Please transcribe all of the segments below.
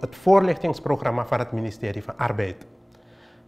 Het voorlichtingsprogramma van het ministerie van Arbeid.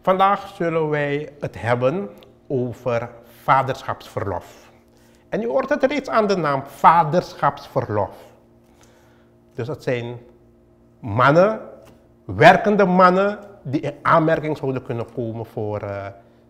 Vandaag zullen wij het hebben over vaderschapsverlof. En u hoort het reeds aan de naam vaderschapsverlof. Dus het zijn mannen, werkende mannen, die in aanmerking zouden kunnen komen voor uh,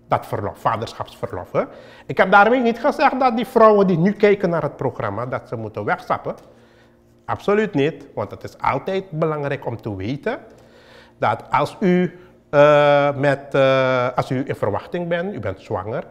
dat verlof, vaderschapsverlof. Hè? Ik heb daarmee niet gezegd dat die vrouwen die nu kijken naar het programma, dat ze moeten wegstappen. Absoluut niet, want het is altijd belangrijk om te weten dat als u, uh, met, uh, als u in verwachting bent, u bent zwanger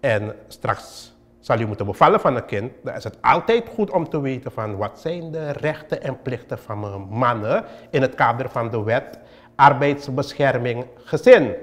en straks zal u moeten bevallen van een kind, dan is het altijd goed om te weten van wat zijn de rechten en plichten van mannen in het kader van de wet arbeidsbescherming gezin.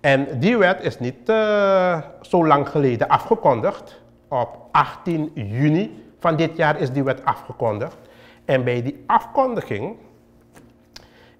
En die wet is niet uh, zo lang geleden afgekondigd. Op 18 juni van dit jaar is die wet afgekondigd. En bij die afkondiging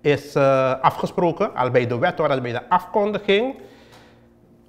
is uh, afgesproken, al bij de wet hoor, bij de afkondiging,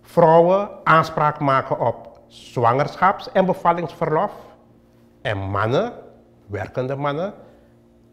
vrouwen aanspraak maken op zwangerschaps- en bevallingsverlof. En mannen, werkende mannen,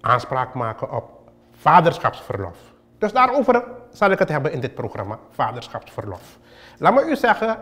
aanspraak maken op vaderschapsverlof. Dus daarover zal ik het hebben in dit programma, vaderschapsverlof. Laat me u zeggen,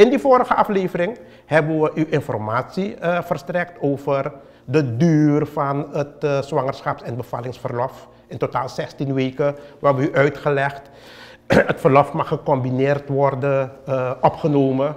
in die vorige aflevering hebben we u informatie uh, verstrekt over de duur van het uh, zwangerschaps- en bevallingsverlof. In totaal 16 weken. We hebben u uitgelegd. het verlof mag gecombineerd worden, uh, opgenomen.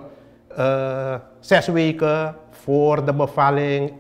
zes weken voor de bevalling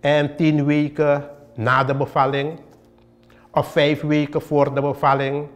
en 10 weken na de bevalling. Of vijf weken voor de bevalling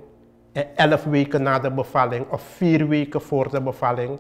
en elf weken na de bevalling. Of vier weken voor de bevalling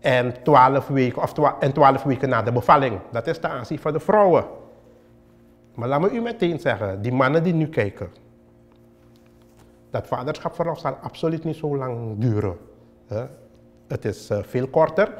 en 12 weken, of twa en 12 weken na de bevalling. Dat is de aanzien van de vrouwen. Maar laat me u meteen zeggen, die mannen die nu kijken, dat vaderschapsverlof zal absoluut niet zo lang duren. Hè? Het is uh, veel korter,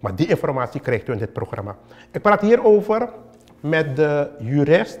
maar die informatie krijgt u in dit programma. Ik praat hierover met de jurist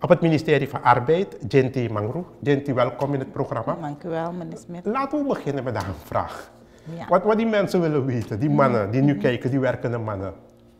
op het ministerie van Arbeid, Jinti Mangru. Jinti, welkom in het programma. Dank u wel, meneer Smit. Laten we beginnen met een vraag. Ja. Wat, wat die mensen willen weten, die mannen die nu -hmm. kijken, die werkende mannen.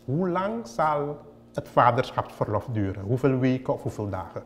Hoe lang zal het vaderschapsverlof duren? Hoeveel weken of hoeveel dagen?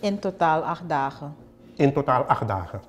In totaal acht dagen. In totaal acht dagen.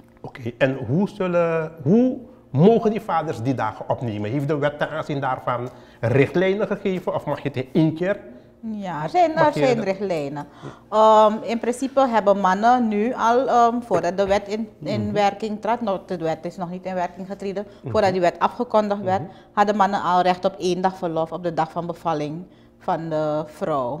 Oké, okay. en hoe, zullen, hoe mogen die vaders die dagen opnemen? Heeft de wet ten aanzien daarvan richtlijnen gegeven of mag je het in één keer ja, er zijn, er zijn richtlijnen. Um, in principe hebben mannen nu al, um, voordat de wet in, in mm werking trad, nou, de wet is nog niet in werking getreden, mm -hmm. voordat die wet afgekondigd werd, mm -hmm. hadden mannen al recht op één dag verlof op de dag van bevalling van de vrouw,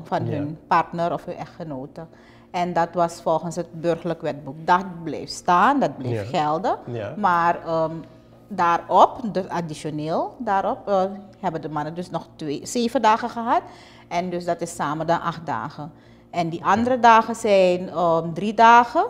van ja. hun partner of hun echtgenote. En dat was volgens het burgerlijk wetboek. Dat bleef staan, dat bleef ja. gelden. Ja. Maar um, daarop, dus additioneel daarop, uh, hebben de mannen dus nog twee, zeven dagen gehad. En dus dat is samen dan acht dagen. En die andere dagen zijn um, drie dagen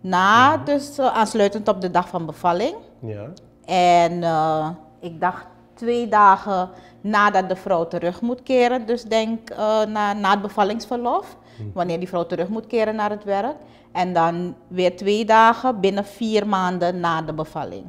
na, ja. dus uh, aansluitend op de dag van bevalling. Ja. En uh, ik dacht twee dagen nadat de vrouw terug moet keren, dus denk uh, na, na het bevallingsverlof, hm. wanneer die vrouw terug moet keren naar het werk. En dan weer twee dagen binnen vier maanden na de bevalling.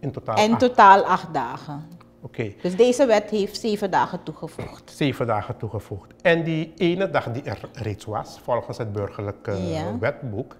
In totaal, acht. totaal acht dagen. Okay. Dus deze wet heeft zeven dagen toegevoegd. Zeven dagen toegevoegd. En die ene dag die er reeds was, volgens het burgerlijke ja. wetboek.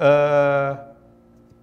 Uh,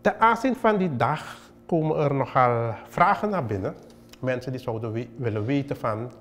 ten aanzien van die dag komen er nogal vragen naar binnen. Mensen die zouden we willen weten van...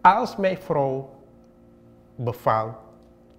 Als mijn vrouw bevalt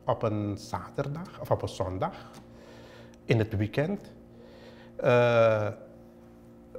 op een zaterdag of op een zondag, in het weekend... Uh,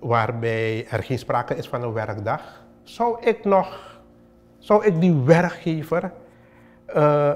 waarbij er geen sprake is van een werkdag, zou ik nog, zou ik die werkgever, uh,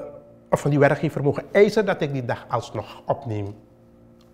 of van die werkgever mogen eisen dat ik die dag alsnog opneem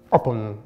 op een,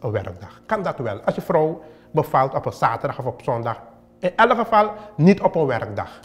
een werkdag. Kan dat wel? Als je vrouw bevalt op een zaterdag of op zondag, in elk geval niet op een werkdag.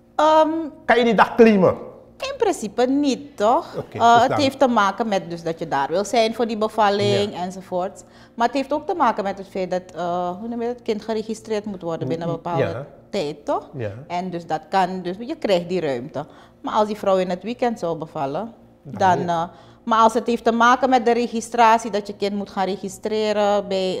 Um, kan je die dag claimen? In principe niet, toch? Okay, uh, dus het heeft te maken met dus dat je daar wil zijn voor die bevalling ja. enzovoort. Maar het heeft ook te maken met het feit dat uh, hoe noem je het kind geregistreerd moet worden binnen een bepaalde ja. tijd, toch? Ja. En dus dat kan, dus je krijgt die ruimte. Maar als die vrouw in het weekend zou bevallen, dan... Uh, maar als het heeft te maken met de registratie, dat je kind moet gaan registreren bij,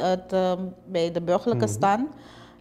het, bij de burgerlijke mm -hmm. stand,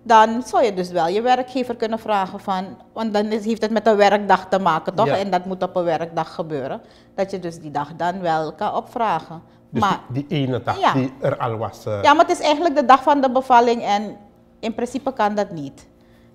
dan zou je dus wel je werkgever kunnen vragen van, want dan heeft het met een werkdag te maken toch? Ja. En dat moet op een werkdag gebeuren. Dat je dus die dag dan wel kan opvragen. Dus maar, die, die ene dag Ja. die er al was. eh, ja, maar het is eigenlijk de dag van de bevalling en in principe kan dat niet.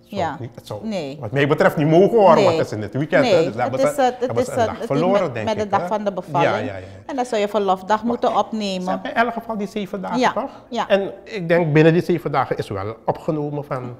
Zou ja. het niet, het zou Nee. wat mij betreft niet mogen horen, Nee. want het is in het weekend. hè, dus het hebben is, ze, het, het is ze een dag verloren, met, denk met ik. de dag hè? van de bevalling. Ja, ja, ja. En dan zou je verlofdag moeten Ze opnemen. hebben in elk geval die zeven dagen, toch? ja. En ik denk binnen die zeven dagen is wel opgenomen van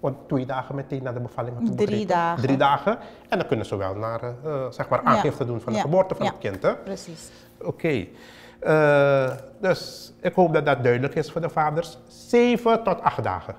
want twee dagen meteen na de bevalling. Drie begrepen. dagen. Drie dagen. En dan kunnen ze wel naar, eh, eh, zeg maar, aangifte doen van de geboorte van het kind. Hè? Precies. Oké. Eh, dus ik hoop dat dat duidelijk is voor de vaders. Zeven tot acht dagen.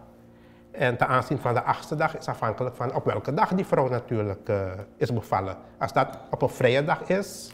En ten aanzien van de achtste dag is afhankelijk van op welke dag die vrouw natuurlijk eh, is bevallen. Als dat op een vrije dag is,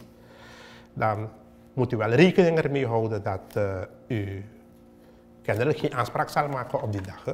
dan moet u wel rekening ermee houden dat eh, u kennelijk geen aanspraak zal maken op die dag. Hè.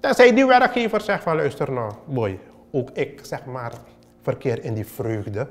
Tenzij die werkgever zegt van luister nou, boy, ook ik zeg maar verkeer in die vreugde.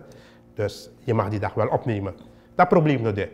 Dus je mag die dag wel opnemen. Dat probleem nog dit.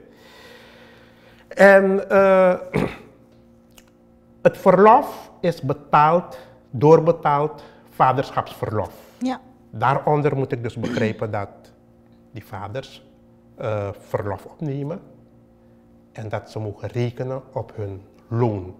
En eh, het verlof is betaald, doorbetaald vaderschapsverlof. Ja. Daaronder moet ik dus begrijpen dat die vaders eh, verlof opnemen en dat ze mogen rekenen op hun loon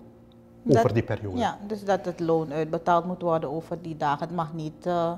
over Dat- die periode. Ja, dus dat het loon uitbetaald moet worden over die dagen. Het mag niet, eh,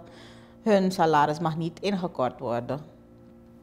hun salaris mag niet ingekort worden.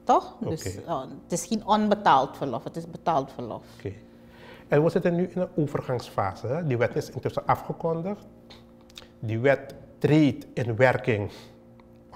Toch? Dus Oké. eh, het is geen onbetaald verlof, het is betaald verlof. Oké. En we zitten nu in een overgangsfase. Die wet is intussen afgekondigd. Die wet treedt in werking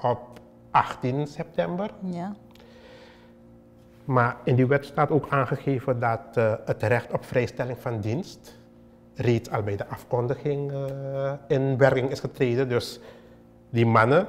op 18 september. Ja. Maar in die wet staat ook aangegeven dat eh, het recht op vrijstelling van dienst reeds al bij de afkondiging eh, in werking is getreden. Dus die mannen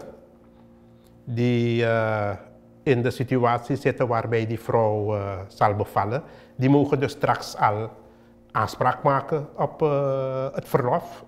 die eh, in de situatie zitten waarbij die vrouw zal bevallen, die mogen dus straks al aanspraak maken op eh, het verlof.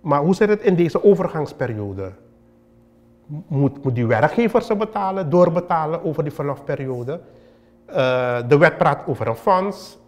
Maar hoe zit het in deze overgangsperiode? moet, moet die werkgever ze betalen, doorbetalen over die verlofperiode. Eh, de wet praat over een fonds.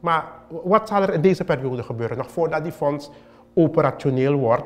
Maar wat zal er in deze periode gebeuren, nog voordat die fonds operationeel wordt?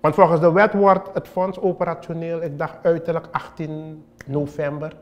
Want volgens de wet wordt het fonds operationeel, ik dacht uiterlijk 18 november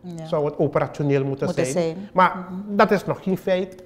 Ja. zou het operationeel moeten, Moeten zijn. zijn. Mhm. Maar dat is nog geen feit.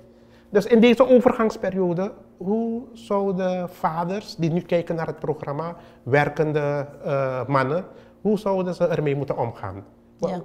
Dus in deze overgangsperiode, hoe zouden vaders die nu kijken naar het programma, werkende eh, mannen, hoe zouden ze ermee moeten omgaan? Ja.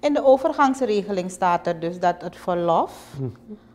In de overgangsregeling staat er dus dat het verlof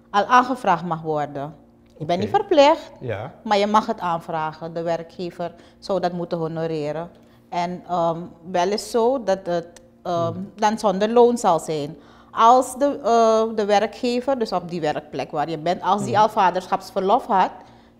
al aangevraagd mag worden. Je bent niet verplicht, Ja, maar je mag het aanvragen. De werkgever zou dat moeten honoreren. En ehm, wel is zo dat het ehm, dan zonder loon zal zijn. Als de, eh, de werkgever, dus op die werkplek waar je bent, als die al vaderschapsverlof had,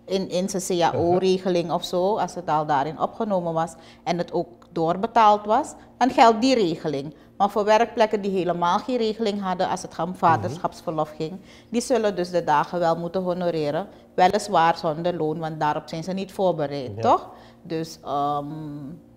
in, in zijn CAO-regeling of zo, als het al daarin opgenomen was en het ook doorbetaald was, dan geldt die regeling. Maar voor werkplekken die helemaal geen regeling hadden als het om vaderschapsverlof ging, die zullen dus de dagen wel moeten honoreren. Weliswaar zonder loon, want daarop zijn ze niet voorbereid, Ja. toch? Dus ehm,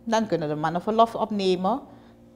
dan kunnen de mannen verlof opnemen,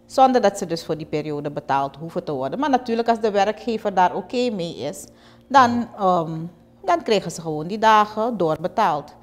zonder dat ze dus voor die periode betaald hoeven te worden. Maar natuurlijk, als de werkgever daar oké mee is, dan, ehm, dan krijgen ze gewoon die dagen doorbetaald.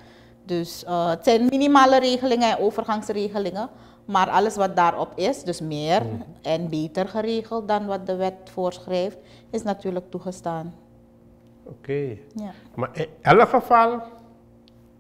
Dus eh, het zijn minimale regelingen en overgangsregelingen. Maar alles wat daarop is, dus meer en beter geregeld dan wat de wet voorschrijft, is natuurlijk toegestaan. oké. Ja. Maar in elk geval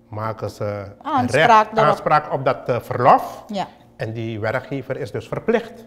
maken ze Aanspraak recht, aanspraak op dat eh, verlof. Ja. En die werkgever is dus verplicht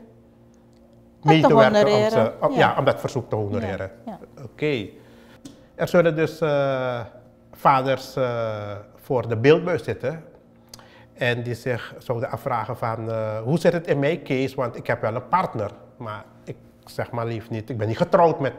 mee te werken om, honoreren, ze, om- ja. ja, om dat verzoek te honoreren. Ja, Oké. Er zullen dus eh, vaders eh, voor de beeldbuis zitten. En die zich zouden afvragen van, eh, hoe zit het in mijn case? Want ik heb wel een partner, maar ik zeg maar lief niet, ik ben niet getrouwd met,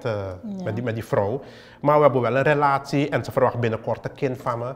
met, die, met die vrouw. Maar we hebben wel een relatie en ze verwacht binnenkort een kind van me.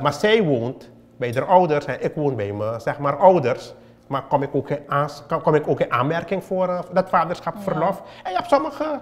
Maar zij woont bij haar ouders en ik woon bij mijn zeg maar, ouders. Maar kom ik ook in, aans- kom- ik ook in aanmerking voor eh, dat vaderschapsverlof? En je hebt sommige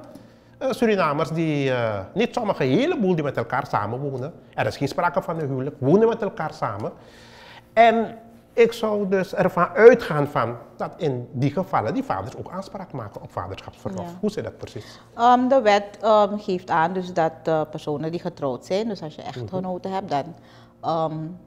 eh, Surinamers die, eh, niet sommige, een heleboel die met elkaar samenwonen. Er is geen sprake van een huwelijk, wonen met elkaar samen. En Ik zou dus ervan uitgaan van dat in die gevallen die vaders ook aanspraak maken op vaderschapsverlof. Hoe zit dat precies? Um, de wet um, geeft aan dus dat uh, personen die getrouwd zijn, dus als je echtgenoten mm -hmm. hebt, dan um,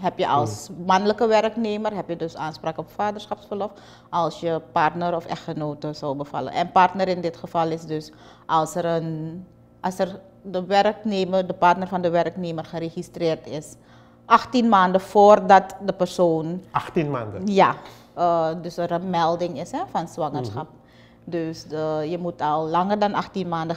heb je als mm. mannelijke werknemer heb je dus aanspraak op vaderschapsverlof als je partner of echtgenote zou bevallen. En partner in dit geval is dus als er, een, als er de werknemer, de partner van de werknemer geregistreerd is 18 maanden voordat de persoon. 18 maanden? Ja, uh, dus er een melding is hè, van zwangerschap. Mm -hmm. Dus de, je moet al langer dan 18 maanden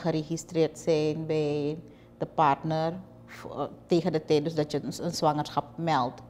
geregistreerd zijn bij de partner tegen de tijd dus dat je een, zwangerschap meldt.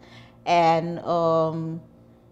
En um,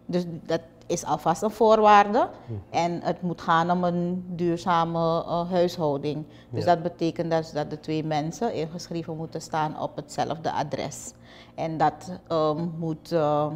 dus dat is alvast een voorwaarde. Mm. En het moet gaan om een duurzame uh, huishouding. Dus ja. dat betekent dus dat de twee mensen ingeschreven moeten staan op hetzelfde adres. En dat um, moet, uh,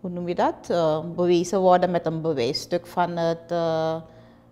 hoe noem je dat, uh, bewezen worden met een bewijsstuk van het... Uh,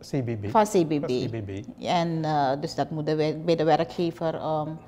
CBB. Van CBB. Van CBB. En dus dat moet de, bij de werkgever um,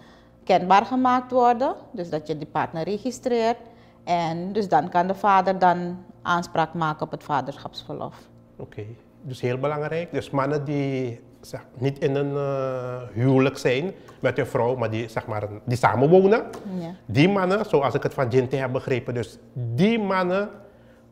kenbaar gemaakt worden. Dus dat je die partner registreert. En dus dan kan de vader dan aanspraak maken op het vaderschapsverlof. Oké, okay. dus heel belangrijk. Dus mannen die zeg, niet in een uh, huwelijk zijn met hun vrouw, maar die, zeg maar, die samenwonen. Ja. Die mannen, zoals ik het van Jinti heb begrepen, dus die mannen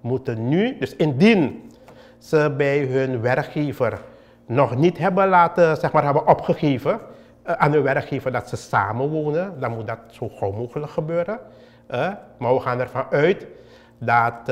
moeten nu, dus indien ze bij hun werkgever nog niet hebben laten, zeg maar, hebben opgegeven aan hun werkgever dat ze samenwonen, dan moet dat zo gauw mogelijk gebeuren. Uh, maar we gaan ervan uit dat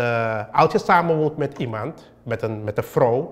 als je samenwoont met iemand, met een, met een vrouw,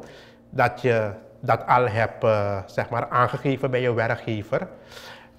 dat je dat al hebt zeg maar, aangegeven bij je werkgever.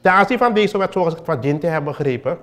Ten aanzien van deze wet, zoals ik het van Dinte heb begrepen,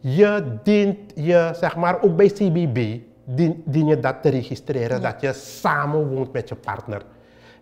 je dient je, zeg maar, ook bij CBB, dien, dien je dat te registreren, ja. dat je samen woont met je partner.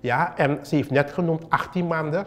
Ja, en ze heeft net genoemd 18 maanden.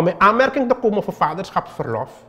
Om in aanmerking te komen voor vaderschapsverlof,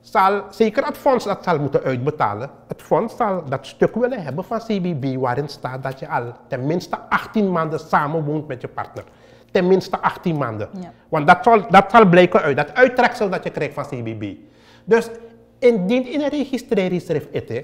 zal zeker het fonds dat zal moeten uitbetalen. Het fonds zal dat stuk willen hebben van CBB waarin staat dat je al tenminste 18 maanden samen woont met je partner. Tenminste 18 maanden. Ja. Want dat zal, dat zal blijken uit, dat uittreksel dat je krijgt van CBB. Dus indien in een registreringsschrift is,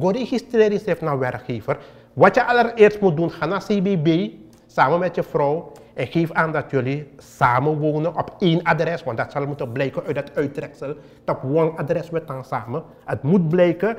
go registreringsschrift naar werkgever. Wat je allereerst moet doen, ga naar CBB samen met je vrouw en geef aan dat jullie samen wonen op één adres, want dat zal moeten blijken uit het uittreksel. Dat one adres we dan samen. Het moet blijken.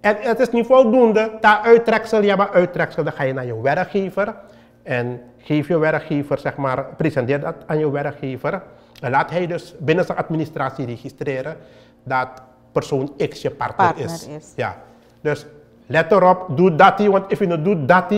En het is niet voldoende. Dat uittreksel, je hebt uittreksel, dan ga je naar je werkgever. En geef je werkgever, zeg maar, presenteer dat aan je werkgever. En laat hij dus binnen zijn administratie registreren dat persoon X je partner, partner is. is. Ja. Dus let erop, doe dat, want als je niet doet dat,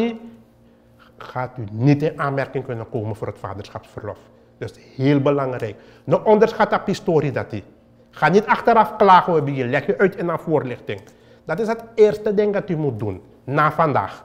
gaat u niet in aanmerking kunnen komen voor het vaderschapsverlof. Dus heel belangrijk. Nou onderschat dat historie dat hij. Ga niet achteraf klagen, je leg je uit in een voorlichting. Dat is het eerste ding dat u moet doen, na vandaag.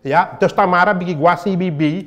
Ja, dus Tamara Bigigwa CBB.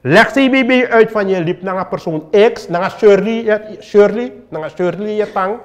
Leg CBB uit van je liep naar een persoon X, naar Shirley, Shirley, naar Shirley je tang.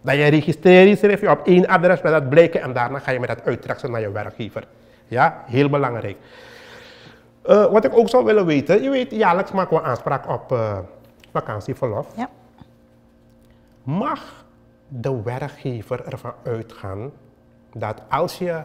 Dat je registreert je op één adres met dat blijken en daarna ga je met dat uittreksel naar je werkgever. Ja, heel belangrijk. Uh, wat ik ook zou willen weten, je weet, jaarlijks maken we aanspraak op uh, vakantieverlof. Ja. Mag de werkgever ervan uitgaan dat als je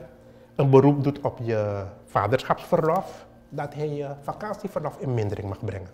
een beroep doet op je vaderschapsverlof, dat hij je vakantieverlof in mindering mag brengen?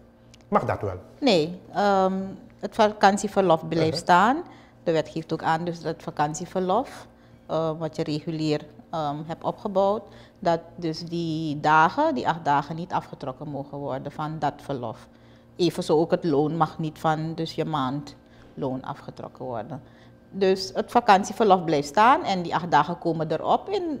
Mag dat wel? Nee, um, het vakantieverlof blijft uh -huh. staan. De wet geeft ook aan dus dat vakantieverlof, uh, wat je regulier um, hebt opgebouwd, dat dus die dagen, die acht dagen, niet afgetrokken mogen worden van dat verlof. Evenzo ook het loon mag niet van dus je maandloon afgetrokken worden. Dus het vakantieverlof blijft staan en die acht dagen komen erop in,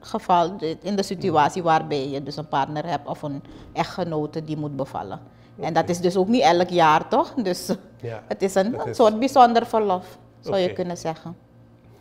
geval, in de situatie waarbij je dus een partner hebt of een echtgenote die moet bevallen. Okay. En dat is dus ook niet elk jaar, toch? Dus ja, het is een, een is... soort bijzonder verlof, zou okay. je kunnen zeggen.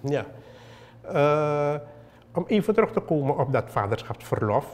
Ja. Uh, om even terug te komen op dat vaderschapsverlof.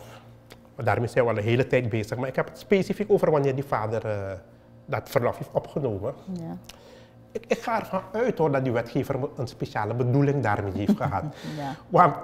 Daarmee zijn we al een hele tijd bezig. Maar ik heb het specifiek over wanneer die vader uh, dat verlof heeft opgenomen. Ja. Ik, ik, ga ervan uit hoor, dat die wetgever een speciale bedoeling daarmee heeft gehad. ja. Want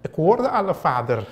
ik hoorde alle vader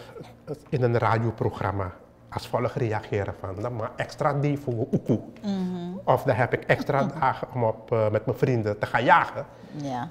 in een radioprogramma als volgt reageren van, maar extra die voor oekoe. Mm -hmm. Of dan heb ik extra dagen om op, uh, met mijn vrienden te gaan jagen. Ja.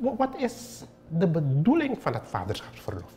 Wat is de bedoeling van het vaderschapsverlof?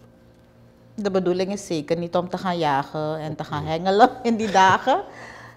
De bedoeling is zeker niet om te gaan jagen en te gaan hengelen in die dagen.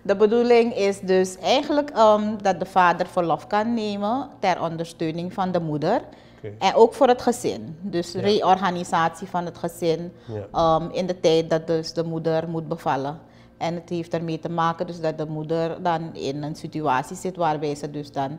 De bedoeling is dus eigenlijk um, dat de vader verlof kan nemen ter ondersteuning van de moeder. Okay. En ook voor het gezin. Dus ja. reorganisatie van het gezin ja. um, in de tijd dat dus de moeder moet bevallen. En het heeft ermee te maken dus dat de moeder dan in een situatie zit waarbij ze dus dan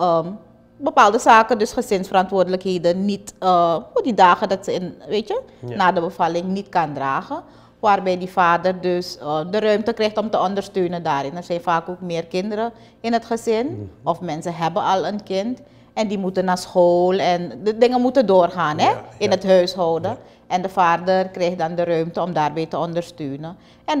um, bepaalde zaken, dus gezinsverantwoordelijkheden, niet, uh, die dagen dat ze in, weet je, na de bevalling niet kan dragen. Waarbij die vader dus uh, de ruimte krijgt om te ondersteunen daarin. Er zijn vaak ook meer kinderen in het gezin, mm -hmm. of mensen hebben al een kind. En die moeten naar school en de dingen moeten doorgaan hè, in ja. het huishouden. Ja. En de vader krijgt dan de ruimte om daarbij te ondersteunen. En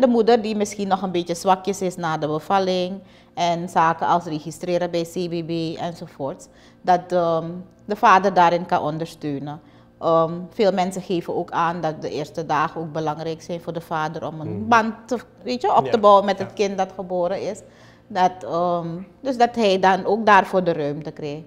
de moeder die misschien nog een beetje zwakjes is na de bevalling. En zaken als registreren bij CBB enzovoort. Dat um, de vader daarin kan ondersteunen. Um, veel mensen geven ook aan dat de eerste dagen ook belangrijk zijn voor de vader om een mm. band te, weet je, op te bouwen met het kind dat geboren is. Dat, um, dus dat hij dan ook daarvoor de ruimte krijgt.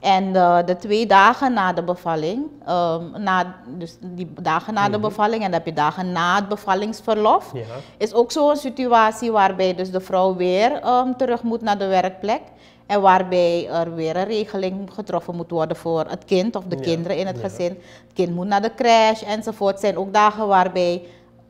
En uh, de twee dagen na de bevalling, um, na, dus die dagen na de mhm. bevalling en dan heb je dagen na het bevallingsverlof, ja. is ook zo'n situatie waarbij dus de vrouw weer terug moet naar de werkplek. En waarbij er weer een regeling getroffen moet worden voor het kind of de ja. kinderen in het ja. gezin. Het kind moet naar de crash enzovoort. Het zijn ook dagen waarbij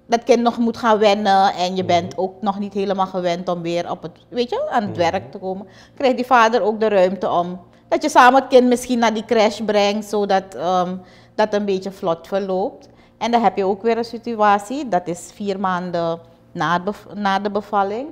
dat kind nog moet gaan wennen en je bent mhm. ook nog niet helemaal gewend om weer op het, weet je, aan het werk te komen. Krijgt die vader ook de ruimte om dat je samen het kind misschien naar die crash brengt, zodat um, dat een beetje vlot verloopt. En dan heb je ook weer een situatie, dat is vier maanden na, na de bevalling,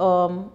um,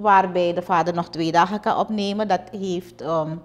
waarbij de vader nog twee dagen kan opnemen. Dat heeft um,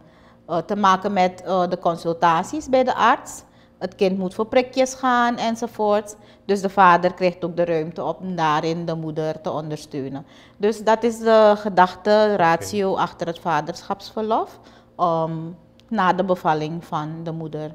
uh, te maken met uh, de consultaties bij de arts. Het kind moet voor prikjes gaan enzovoort. Dus de vader krijgt ook de ruimte om daarin de moeder te ondersteunen. Dus dat is de gedachte, ratio okay. achter het vaderschapsverlof. Um, na de bevalling van de moeder.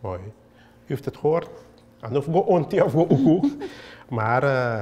Mooi. U heeft het gehoord. Of go onti of go. Maar uh,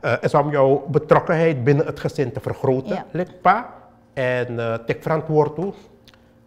uh, is om jouw betrokkenheid binnen het gezin te vergroten, ja. Likpa. En uh, tik verantwoord toe.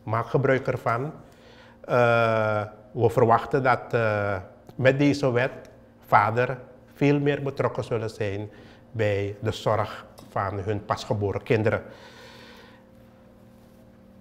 Maak gebruik ervan. Uh, we verwachten dat met deze wet vader veel meer betrokken zullen zijn bij de zorg van hun pasgeboren kinderen.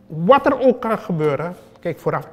Wat er ook kan gebeuren, kijk vooraf,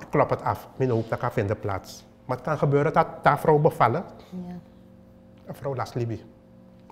ik klop het af, mijn hoop dat kan vinden plaats. Maar het kan gebeuren dat dat vrouw bevallen, ja. Een vrouw last Libi.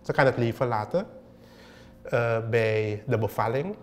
Ze kan het leven laten uh, bij de bevalling.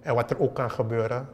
En wat er ook kan gebeuren,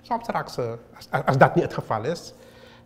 soms straks, ze, als, als, dat niet het geval is,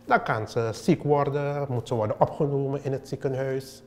dan kan ze ziek worden, moet ze worden opgenomen in het ziekenhuis.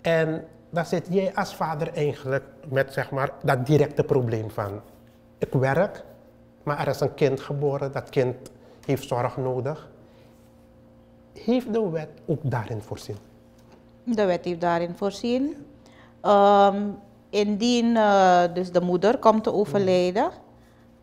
En dan zit jij als vader eigenlijk met zeg maar, dat directe probleem van, ik werk, maar er is een kind geboren, dat kind heeft zorg nodig. Heeft de wet ook daarin voorzien? De wet heeft daarin voorzien. Um, indien uh, dus de moeder komt te overlijden,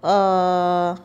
uh,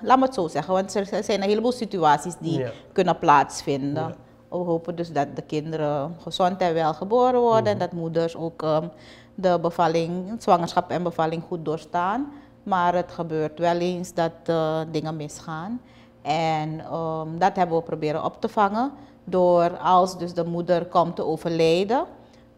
laat me het zo zeggen, want er zijn een heleboel situaties die ja. kunnen plaatsvinden. Ja. We hopen dus dat de kinderen gezond en wel geboren worden mm -hmm. en dat moeders ook um, de bevalling, zwangerschap en bevalling goed doorstaan. Maar het gebeurt wel eens dat uh, dingen misgaan. En um, dat hebben we proberen op te vangen door als dus de moeder komt te overlijden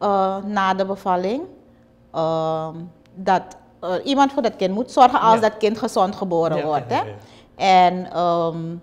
uh, na de bevalling, uh, dat uh, iemand voor dat kind moet zorgen als ja. dat kind gezond geboren ja, wordt. Hè? En, um,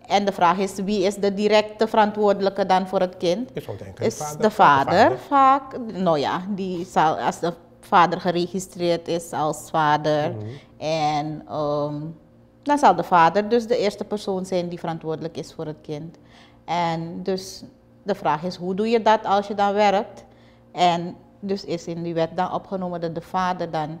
en de vraag is, wie is de directe verantwoordelijke dan voor het kind? Is, is de, vader, de vader vaak. Nou ja, die zal, als de vader geregistreerd is als vader. Mm -hmm. En um, dan zal de vader dus de eerste persoon zijn die verantwoordelijk is voor het kind. En dus de vraag is, hoe doe je dat als je dan werkt? En dus is in die wet dan opgenomen dat de vader dan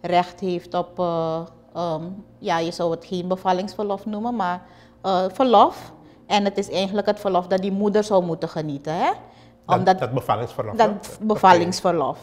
recht heeft op, uh, um, ja, je zou het geen bevallingsverlof noemen, maar uh, verlof. En het is eigenlijk het verlof dat die moeder zou moeten genieten. Hè? Omdat, dat, dat bevallingsverlof? Dat bevallingsverlof.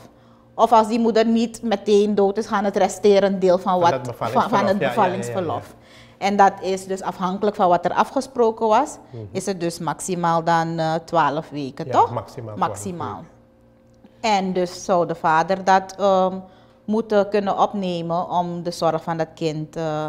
Of als die moeder niet meteen dood is, gaan het resterend deel van, wat, van, van, het bevallingsverlof. En dat is dus afhankelijk van wat er afgesproken was, mm -hmm. is het dus maximaal dan uh, 12 weken, toch? Maximaal. maximaal. En dus zou de vader dat um, moeten kunnen opnemen om de zorg van dat kind uh,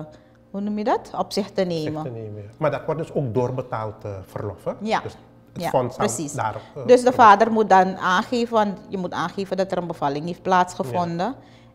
hoe noem je dat? Op zich te nemen. Zich te nemen ja. Maar dat wordt dus ook doorbetaald uh, verlof, hè? Ja. Dus het ja, fonds precies. daarop, uh, dus de vader moet dan aangeven, want je moet aangeven dat er een bevalling heeft plaatsgevonden.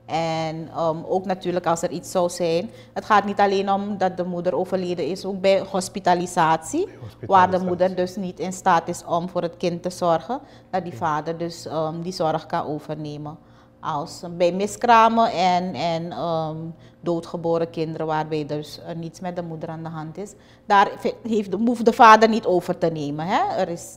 En um, ook natuurlijk als er iets zou zijn. Het gaat niet alleen om dat de moeder overleden is, ook bij hospitalisatie. Bij hospitalisatie. Waar de moeder dus niet in staat is om voor het kind te zorgen. Dat die vader dus um, die zorg kan overnemen. Als bij miskramen en, en um, doodgeboren kinderen waarbij dus er niets met de moeder aan de hand is. Daar heeft de, hoeft de vader niet over te nemen. Hè? Er is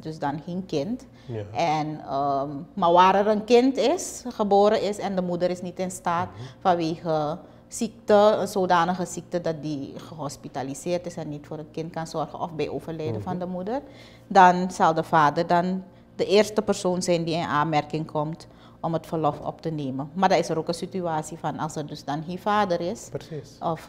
dus dan geen kind. Ja. En, um, maar waar er een kind is, geboren is en de moeder is niet in staat Mhm. vanwege ziekte, een zodanige ziekte dat die gehospitaliseerd is en niet voor het kind kan zorgen of bij overlijden Mhm. van de moeder, dan zal de vader dan de eerste persoon zijn die in aanmerking komt om het verlof op te nemen. Maar dan is er ook een situatie van als er dus dan geen vader is. Precies. Of,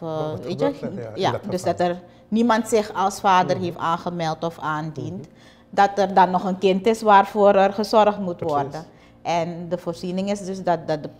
uh, weet je, ja, in ja, dat dus dat er niemand zich als vader heeft aangemeld of aandient. Dat er dan nog een kind is waarvoor er gezorgd moet Precies. worden. En de voorziening is dus dat, dat de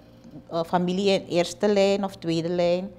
uh, familie in eerste lijn of tweede lijn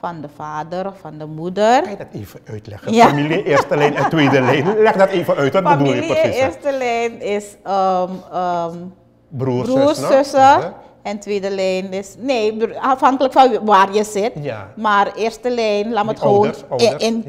van de vader of van de moeder. Kan je dat even uitleggen? Ja. Familie eerste lijn en tweede lijn. Leg dat even uit, wat bedoel je Familie in precies? hè? eerste lijn is um, um, Broers, broers, zussen. En tweede lijn is, nee, afhankelijk van waar je zit. Ja. Maar eerste lijn, laat me het gewoon in, in,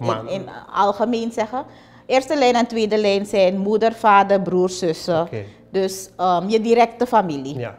ja, in, algemeen zeggen. Eerste lijn en tweede lijn zijn moeder, vader, broer, zussen. Dus um, je directe familie. Ja.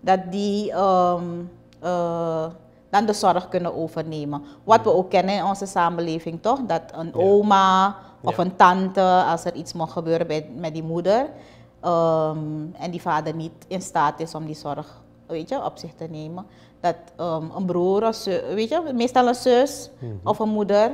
Dat die um, uh, dan de zorg kunnen overnemen. Wat we ook kennen in onze samenleving, toch? Dat een oma of een tante, als er iets mag gebeuren bij, met die moeder, um, en die vader niet in staat is om die zorg weet je, op zich te nemen. Dat um, een broer of zus, weet je, meestal een zus of een moeder,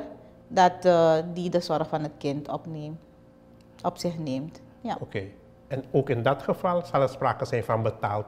dat uh, die de zorg van het kind opneemt, op zich neemt. Ja. Oké. En ook in dat geval zal er sprake zijn van betaald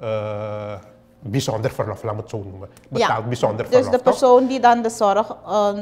eh, bijzonder verlof, laat me het zo noemen. Betaald bijzonder dus verlof. de toch? persoon die dan de zorg uh,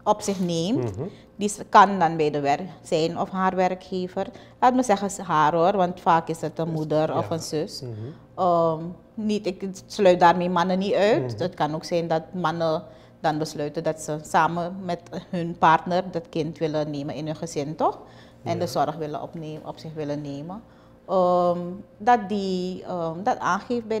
op zich neemt, Mhm. die kan dan bij de werk zijn of haar werkgever. Laat me zeggen haar hoor, want vaak is het een moeder of ja. een zus. Mhm. Um, niet, ik sluit daarmee mannen niet uit. Mhm. Het kan ook zijn dat mannen dan besluiten dat ze samen met hun partner dat kind willen nemen in hun gezin, toch? En de zorg willen opnemen, op zich willen nemen. Um, dat die um, dat aangeeft bij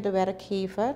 de werkgever.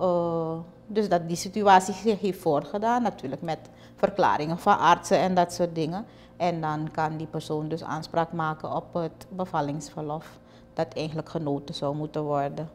Uh, dus dat die situatie zich heeft voorgedaan, natuurlijk met verklaringen van artsen en dat soort dingen. En dan kan die persoon dus aanspraak maken op het bevallingsverlof dat eigenlijk genoten zou moeten worden.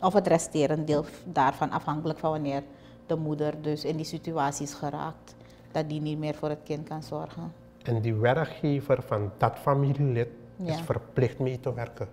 Of het resterende deel daarvan, afhankelijk van wanneer de moeder dus in die situatie is geraakt, dat die niet meer voor het kind kan zorgen. En die werkgever van dat familielid is verplicht mee te werken.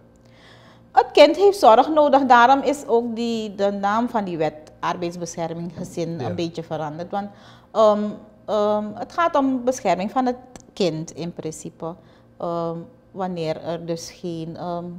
Het kind heeft zorg nodig, daarom is ook die, de naam van die wet arbeidsbescherming gezin Ja. een beetje veranderd. Want um, um, het gaat om bescherming van het kind in principe. Um, wanneer er dus geen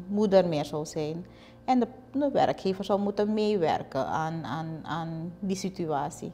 moeder meer zou zijn. En de, de werkgever zou moeten meewerken aan, aan, aan die situatie.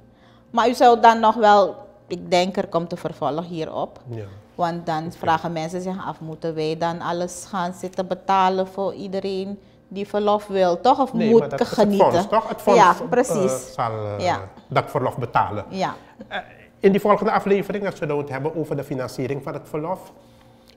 Maar u zou dan nog wel, ik denk er komt een vervolg hierop. Ja. Want dan vragen mensen zich af, moeten wij dan alles gaan zitten betalen voor iedereen die verlof wil, toch? Of Nee, moet maar dat is het genieten? fonds, toch? Het fonds ja, eh, precies. zal eh, Ja. dat verlof betalen. ja. Eh, in die volgende aflevering dan zullen we het hebben over de financiering van het verlof.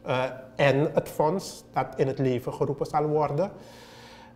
eh, en het fonds dat in het leven geroepen zal worden.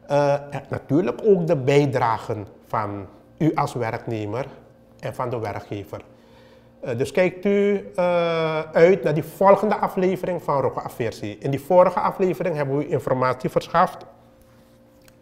Eh, natuurlijk ook de bijdragen van u als werknemer en van de werkgever. Dus kijkt u uit naar die volgende aflevering van Rocco Aversie. In die vorige aflevering hebben we informatie verschaft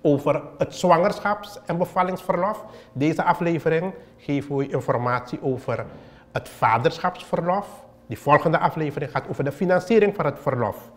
over het zwangerschaps- en bevallingsverlof. Deze aflevering geven we u informatie over het vaderschapsverlof. Die volgende aflevering gaat over de financiering van het verlof.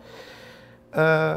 Eh,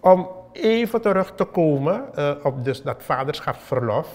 om even terug te komen eh, op dus dat vaderschapsverlof.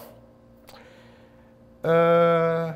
Eh,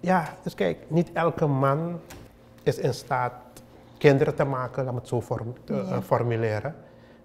ja, dus kijk, niet elke man is in staat kinderen te maken, laat me het zo vorm- te, Ja. formuleren.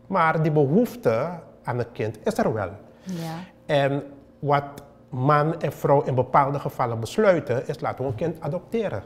Maar die behoefte aan een kind is er wel. ja. En wat man en vrouw in bepaalde gevallen besluiten, is laten we een kind adopteren.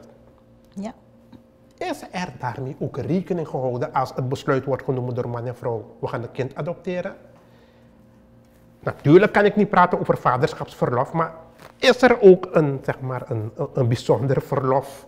ja. Is er daarmee ook rekening gehouden als het besluit wordt genomen door man en vrouw, we gaan een kind adopteren? Natuurlijk kan ik niet praten over vaderschapsverlof, maar is er ook een, zeg maar, een, een bijzonder verlof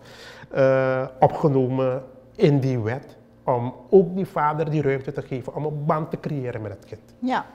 uh, opgenomen in die wet om ook die vader die ruimte te geven om een band te creëren met het kind. Ja,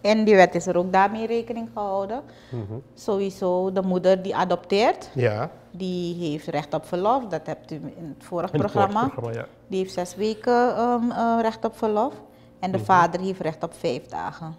in die wet is er ook daarmee rekening gehouden. Mhm. Sowieso de moeder die adopteert, ja. die heeft recht op verlof. Dat hebt u in het vorige programma. programma ja. Die heeft zes weken um, uh, recht op verlof. En de mhm. vader heeft recht op vijf dagen.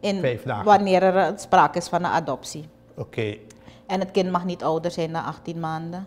In, vijf dagen. Wanneer er sprake is van een adoptie. Oké. En het kind mag niet ouder zijn dan 18 maanden.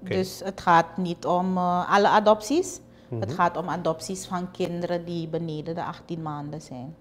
Dus het gaat niet om uh, alle adopties. Het mhm. gaat om adopties van kinderen die beneden de 18 maanden zijn.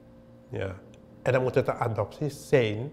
Ja, en dan moeten het adopties zijn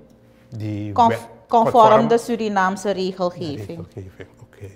die... Conf conform, de Surinaamse regelgeving. regelgeving. oké.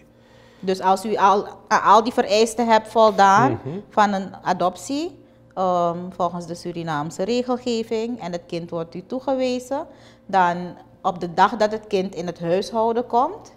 Dus als u al, al die vereisten hebt voldaan mhm. van een adoptie, um, volgens de Surinaamse regelgeving, en het kind wordt u toegewezen, dan op de dag dat het kind in het huishouden komt.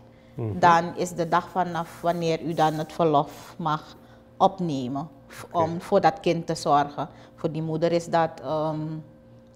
Dan is de dag vanaf wanneer u dan het verlof mag opnemen. Om voor dat kind te zorgen. Voor die moeder is dat ehm,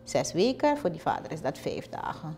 zes weken, voor die vader is dat vijf dagen.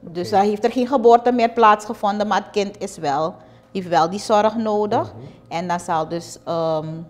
Dus dan heeft er geen geboorte meer plaatsgevonden, maar het kind is wel, heeft wel die zorg nodig. Mhm. En dan zal dus um,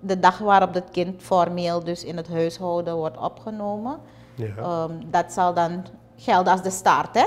de dag waarop het kind formeel dus in het huishouden wordt opgenomen, ja. um, dat zal dan gelden als de start, hè?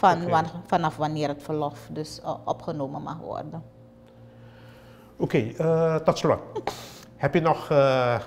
Van vanaf wanneer het verlof dus uh, opgenomen mag worden. Oké, okay, uh, tot slot. Heb je nog, uh,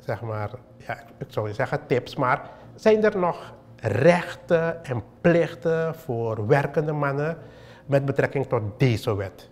zeg maar, ja, ik zou niet zeggen tips, maar zijn er nog rechten en plichten voor werkende mannen met betrekking tot deze wet?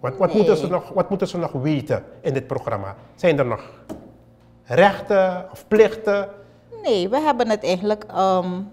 Wat, wat, moeten ze nog, wat moeten ze nog weten in dit programma? Zijn er nog rechten of plichten Nee, we hebben het eigenlijk um,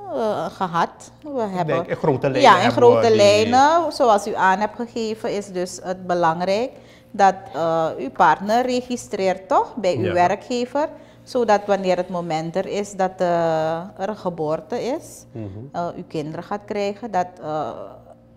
uh, gehad. We hebben, Denk, in grote lijnen. Ja, in grote lijnen. Zoals u aan hebt gegeven, is dus het belangrijk dat uh, uw partner registreert toch bij uw werkgever. Zodat wanneer het moment er is dat uh, er een geboorte is, mm -hmm. uw kinderen gaat krijgen, dat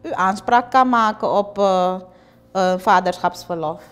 u aanspraak kan maken op vaderschapsverlof.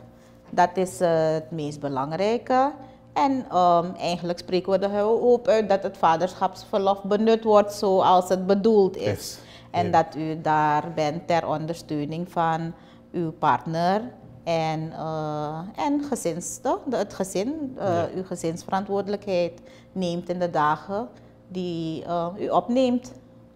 Dat is het meest belangrijke. En um, eigenlijk spreken we er hoop uit dat het vaderschapsverlof benut wordt zoals het bedoeld is. En dat u daar bent ter ondersteuning van uw partner en, uh, en gezins, het gezin, uh, uw gezinsverantwoordelijkheid neemt in de dagen die uh, u opneemt.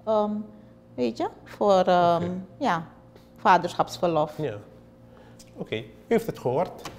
Um, weet je, voor um, ja, vaderschapsverlof. Ja. Oké, u heeft het gehoord.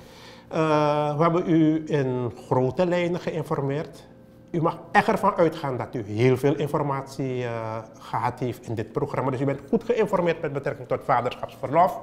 Uh, we hebben u in grote lijnen geïnformeerd. U mag echt ervan uitgaan dat u heel veel informatie uh, gehad heeft in dit programma. Dus u bent goed geïnformeerd met betrekking tot vaderschapsverlof.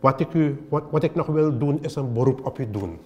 Wat ik, u, wat, wat ik nog wil doen is een beroep op u doen.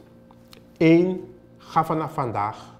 Eén, ga vanaf vandaag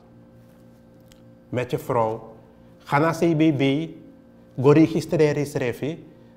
met je vrouw. Ga naar CBB. Go registreren,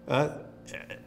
uh,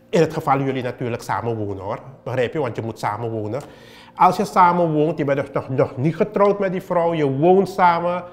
in het geval jullie natuurlijk samen wonen hoor. Begrijp je? Want je moet samen wonen. Als je samen woont, je bent dus nog, nog niet getrouwd met die vrouw, je woont samen.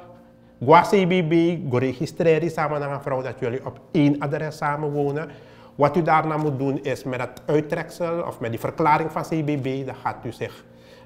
Gwa CBB, registreer samen naar een vrouw dat jullie op één adres samen wonen. Wat u daarna moet doen is met het uittreksel of met die verklaring van CBB, dan gaat u zich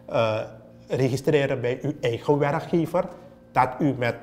uh, registreren bij uw eigen werkgever. Dat u met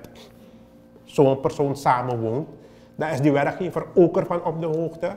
zo'n persoon samen woont. Dan is die werkgever ook ervan op de hoogte.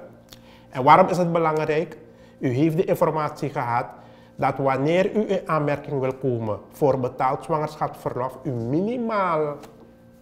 En waarom is het belangrijk? U heeft de informatie gehad dat wanneer u in aanmerking wil komen voor betaald zwangerschapsverlof, u minimaal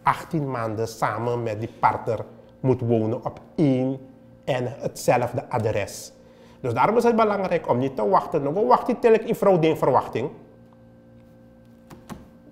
18 maanden samen met die partner moet wonen op één en hetzelfde adres. Dus daarom is het belangrijk om niet te wachten. Nou, wacht je ik in vrouw die verwachting.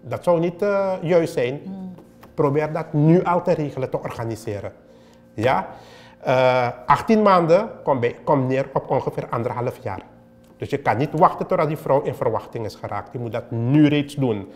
Dat zou niet uh, juist zijn. Hmm. Probeer dat nu al te regelen, te organiseren. Ja? Uh, eh, 18 maanden komt, komt neer op ongeveer anderhalf jaar. Dus je kan niet wachten totdat die vrouw in verwachting is geraakt. Je moet dat nu reeds doen.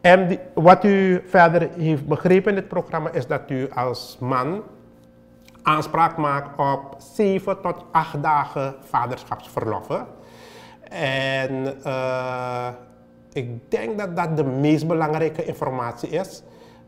En wat u verder heeft begrepen in dit programma is dat u als man aanspraak maakt op 7 tot 8 dagen vaderschapsverlof. En uh, ik denk dat dat de meest belangrijke informatie is.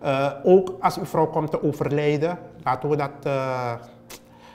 Uh, ook als uw vrouw komt te overlijden, laten we dat, uh,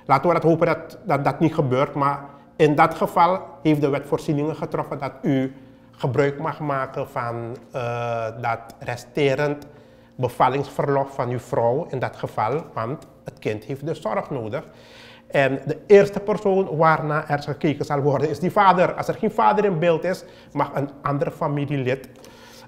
laten we dat hopen dat, dat niet gebeurt. Maar in dat geval heeft de wet voorzieningen getroffen dat u gebruik mag maken van uh, dat resterend bevallingsverlof van uw vrouw in dat geval, want het kind heeft dus zorg nodig. En de eerste persoon waarna er gekeken zal worden is die vader. Als er geen vader in beeld is, mag een andere familielid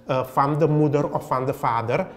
uh, van de moeder of van de vader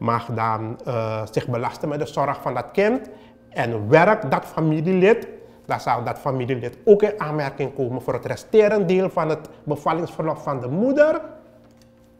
mag dan uh, zich belasten met de zorg van dat kind. En werkt dat familielid, dan zal dat familielid ook in aanmerking komen voor het resterende deel van het bevallingsverlof van de moeder.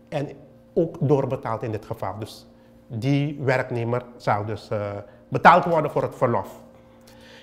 En ook doorbetaald in dit geval. Dus die werknemer zou dus uh, betaald worden voor het verlof.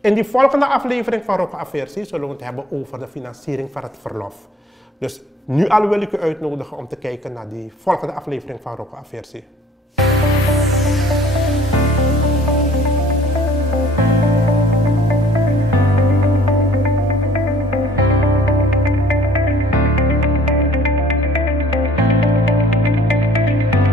In die volgende aflevering van Rokke Aversie zullen we het hebben over de financiering van het verlof. Dus nu al wil ik u uitnodigen om te kijken naar die volgende aflevering van Rokke Aversie. Bye.